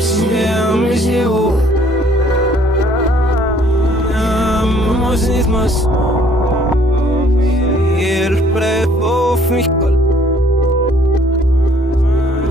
zie je scherm is je Muss nicht muss Ihr Brief auf mich kalt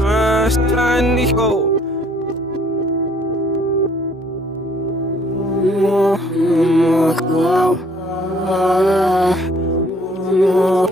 Was kann ich go?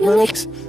Alex, sie very much. Noć miałem przed miała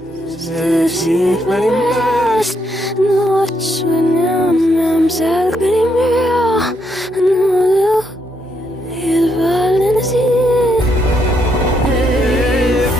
No, no Jedwabny zin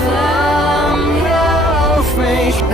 Van jou vliegt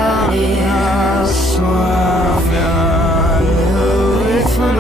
zwaar. Ik van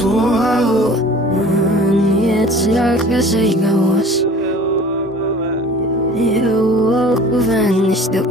słuchał Nie tak, że głos Nie walk with any stick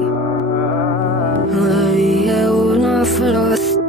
Lay out of lost.